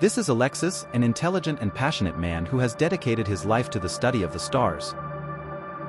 This is Alexis, an intelligent and passionate man who has dedicated his life to the study of the stars.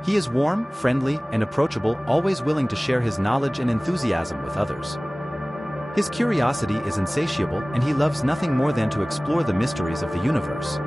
He is warm, friendly, and approachable, always willing to share his knowledge and enthusiasm with others. His curiosity is insatiable and he loves nothing more than to explore the mysteries of the universe.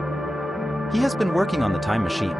He has been working on the time machine.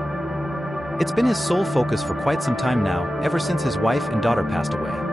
It's been his sole focus for quite some time now, ever since his wife and daughter passed away.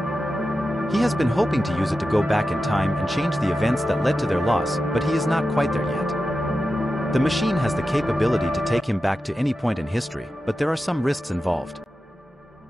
He has been hoping to use it to go back in time and change the events that led to their loss, but he is not quite there yet. The machine has the capability to take him back to any point in history, but there are some risks involved.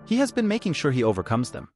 He has been making sure he overcomes them.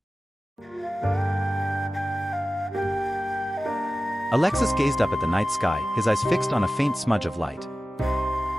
Alexis gazed up at the night sky, his eyes fixed on a faint smudge of light.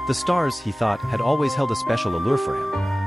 The stars, he thought, had always held a special allure for him.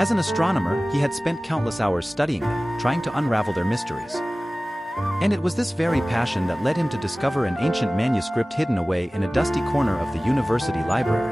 As an astronomer, he had spent countless hours studying them, trying to unravel their mysteries. And it was this very passion that led him to discover an ancient manuscript hidden away in a dusty corner of the university library.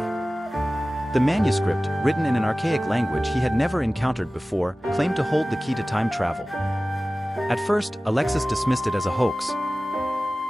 The manuscript, written in an archaic language he had never encountered before, claimed to hold the key to time travel. At first, Alexis dismissed it as a hoax.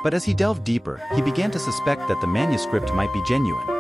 But as he delved deeper, he began to suspect that the manuscript might be genuine.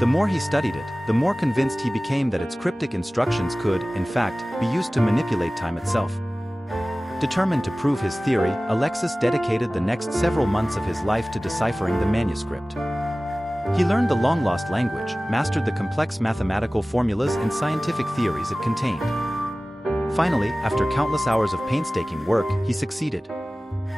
The more he studied it, the more convinced he became that its cryptic instructions could, in fact, be used to manipulate time itself. Determined to prove his theory, Alexis dedicated the next several months of his life to deciphering the manuscript. He learned the long-lost language, mastered the complex mathematical formulas and scientific theories it contained. Finally, after countless hours of painstaking work, he succeeded.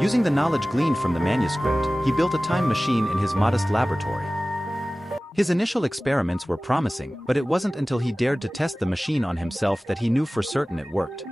Using the knowledge gleaned from the manuscript, he built a time machine in his modest laboratory, his initial experiments were promising, but it wasn't until he dared to test the machine on himself that he knew for certain it worked.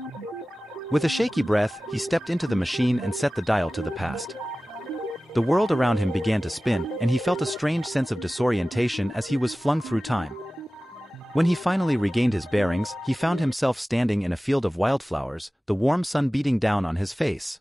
With a shaky breath, he stepped into the machine and set the dial to the past. The world around him began to spin, and he felt a strange sense of disorientation as he was flung through time. When he finally regained his bearings, he found himself standing in a field of wildflowers, the warm sun beating down on his face.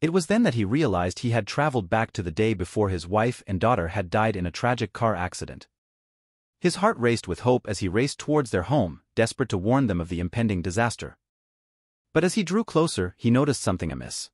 It was then that he realized he had traveled back to the day before his wife and daughter had died in a tragic car accident. His heart raced with hope as he raced towards their home, desperate to warn them of the impending disaster. But as he drew closer, he noticed something amiss.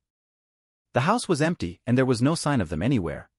The house was empty and there was no sign of them anywhere.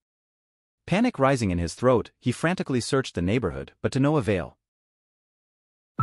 Panic rising in his throat, he frantically searched the neighborhood, but to no avail.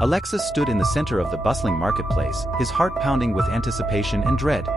Alexis stood in the center of the bustling marketplace, his heart pounding with anticipation and dread.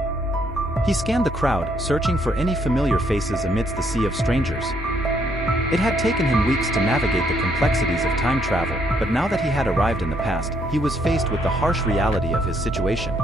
He scanned the crowd, searching for any familiar faces amidst the sea of strangers. It had taken him weeks to navigate the complexities of time travel, but now that he had arrived in the past, he was faced with the harsh reality of his situation.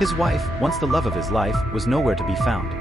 His wife, once the love of his life, was nowhere to be found.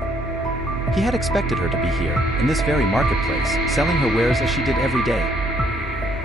He had expected her to be here, in this very marketplace, selling her wares as she did every day.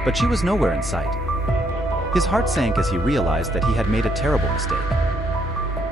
But she was nowhere in sight. His heart sank as he realized that he had made a terrible mistake.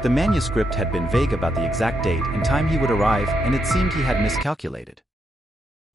The manuscript had been vague about the exact date and time he would arrive, and it seemed he had miscalculated.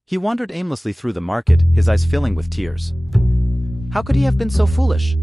He wandered aimlessly through the market, his eyes filling with tears. How could he have been so foolish?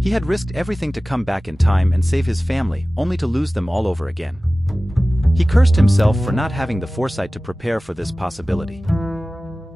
He had risked everything to come back in time and save his family, only to lose them all over again. He cursed himself for not having the foresight to prepare for this possibility.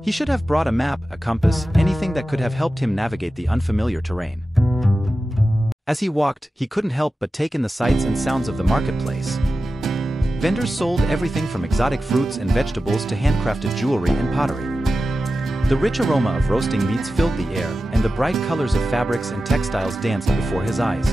He should have brought a map, a compass, anything that could have helped him navigate the unfamiliar terrain. As he walked, he couldn't help but take in the sights and sounds of the marketplace. Vendors sold everything from exotic fruits and vegetables to handcrafted jewelry and pottery. The rich aroma of roasting meats filled the air, and the bright colors of fabrics and textiles danced before his eyes.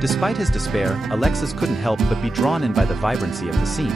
Despite his despair, Alexis couldn't help but be drawn in by the vibrancy of the scene.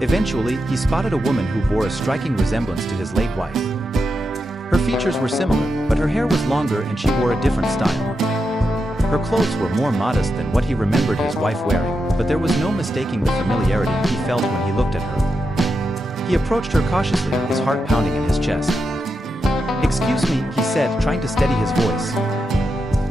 Eventually, he spotted a woman who bore a striking resemblance to his late wife. Her features were similar, but her hair was longer and she wore a different style. Her clothes were more modest than what he remembered his wife wearing, but there was no mistaking the familiarity he felt when he looked at her. He approached her cautiously, his heart pounding in his chest. Excuse me, he said, trying to steady his voice.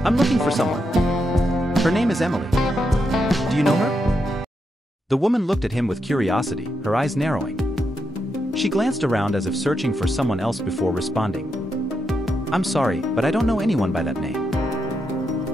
I'm looking for someone. Her name is Emily. Do you know her? The woman looked at him with curiosity, her eyes narrowing. She glanced around as if searching for someone else before responding. I'm sorry, but I don't know anyone by that name.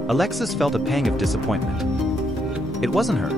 Alexis felt a pang of disappointment. It wasn't her.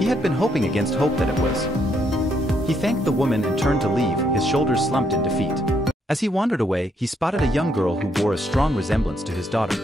He had been hoping against hope that it was. He thanked the woman and turned to leave, his shoulders slumped in defeat. As he wandered away, he spotted a young girl who bore a strong resemblance to his daughter.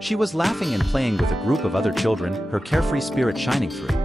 She was laughing and playing with a group of other children, her carefree spirit shining through.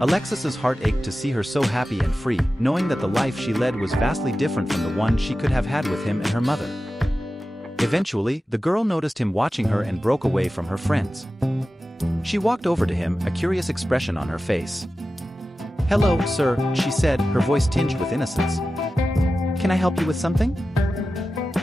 Alexis's heart ached to see her so happy and free, knowing that the life she led was vastly different from the one she could have had with him and her mother. Eventually, the girl noticed him watching her and broke away from her friends. She walked over to him, a curious expression on her face. Hello, sir, she said, her voice tinged with innocence. Can I help you with something?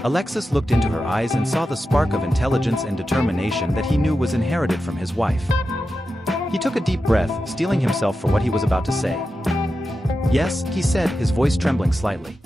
Alexis looked into her eyes and saw the spark of intelligence and determination that he knew was inherited from his wife. He took a deep breath, steeling himself for what he was about to say. Yes, he said, his voice trembling slightly.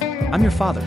I'm your father.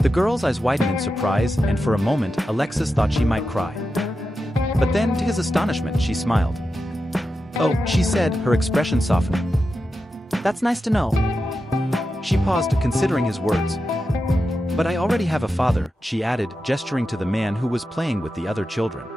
The girl's eyes widened in surprise, and for a moment, Alexis thought she might cry. But then, to his astonishment, she smiled. Oh, she said, her expression softening. That's nice to know. She paused, considering his words. But I already have a father, she added, gesturing to the man who was playing with the other children.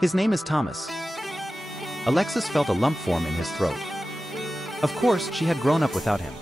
His name is Thomas. Alexis felt a lump form in his throat. Of course, she had grown up without him.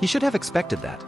He should have expected that.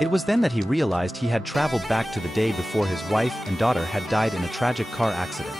It was then that he realized he had traveled back to the day before his wife and daughter had died in a tragic car accident.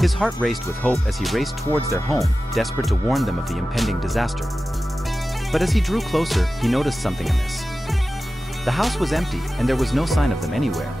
His heart raced with hope as he raced towards their home, desperate to warn them of the impending disaster. But as he drew closer, he noticed something amiss. The house was empty, and there was no sign of them anywhere.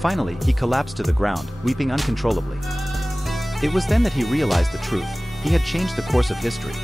Finally, he collapsed to the ground, weeping uncontrollably. It was then that he realized the truth. He had changed the course of history.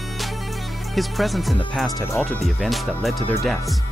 His presence in the past had altered the events that led to their deaths.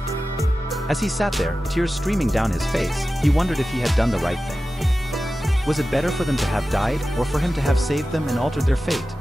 As he sat there, tears streaming down his face, he wondered if he had done the right thing. Was it better for them to have died, or for him to have saved them and altered their fate?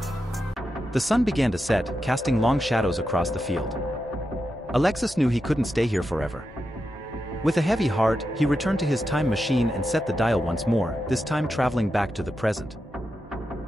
The sun began to set, casting long shadows across the field. Alexis knew he couldn't stay here forever. With a heavy heart, he returned to his time machine and set the dial once more, this time traveling back to the present.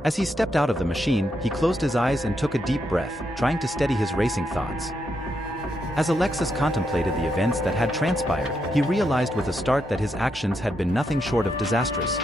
As he stepped out of the machine, he closed his eyes and took a deep breath, trying to steady his racing thoughts. As Alexis contemplated the events that had transpired, he realized with a start that his actions had been nothing short of disastrous.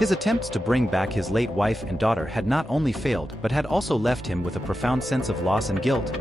His attempts to bring back his late wife and daughter had not only failed but had also left him with a profound sense of loss and guilt.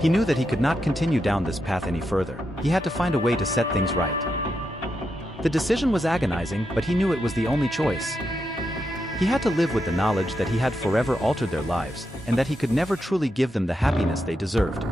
He knew that he could not continue down this path any further, he had to find a way to set things right. The decision was agonizing, but he knew it was the only choice. He had to live with the knowledge that he had forever altered their lives, and that he could never truly give them the happiness they deserved.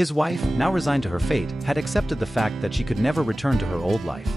His wife, now resigned to her fate, had accepted the fact that she could never return to her old life.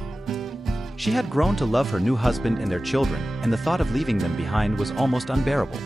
She had grown to love her new husband and their children, and the thought of leaving them behind was almost unbearable.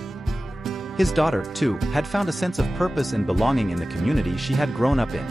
His daughter, too, had found a sense of purpose and belonging in the community she had grown up in.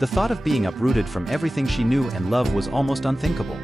The thought of being uprooted from everything she knew and loved was almost unthinkable.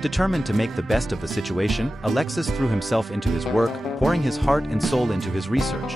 Determined to make the best of the situation, Alexis threw himself into his work, pouring his heart and soul into his research.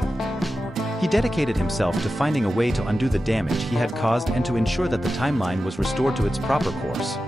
He dedicated himself to finding a way to undo the damage he had caused and to ensure that the timeline was restored to its proper course.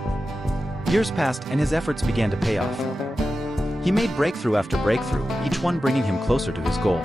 Years passed and his efforts began to pay off. He made breakthrough after breakthrough, each one bringing him closer to his goal.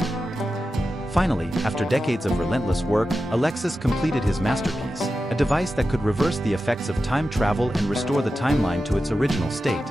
Finally, after decades of relentless work, Alexis completed his masterpiece, a device that could reverse the effects of time travel and restore the timeline to its original state.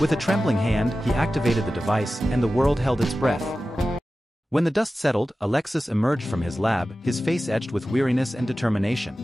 With a trembling hand, he activated the device and the world held its breath. When the dust settled, Alexis emerged from his lab, his face etched with weariness and determination.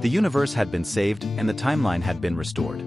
The universe had been saved and the timeline had been restored.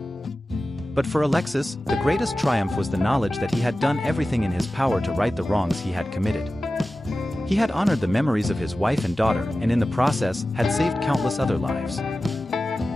But for Alexis, the greatest triumph was the knowledge that he had done everything in his power to right the wrongs he had committed. He had honored the memories of his wife and daughter and in the process had saved countless other lives.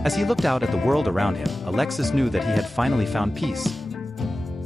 As he looked out at the world around him, Alexis knew that he had finally found peace.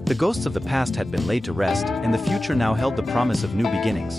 The ghosts of the past had been laid to rest and the future now held the promise of new beginnings.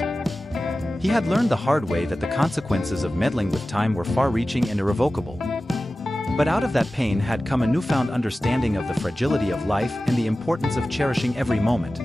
He had learned the hard way that the consequences of meddling with time were far-reaching and irrevocable. But out of that pain had come a newfound understanding of the fragility of life and the importance of cherishing every moment.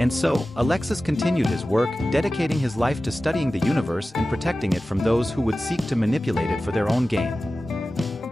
And so, Alexis continued his work, dedicating his life to studying the universe and protecting it from those who would seek to manipulate it for their own gain.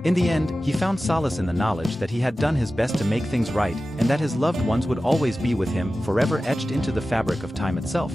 In the end, he found solace in the knowledge that he had done his best to make things right and that his loved ones would always be with him, forever etched into the fabric of time itself.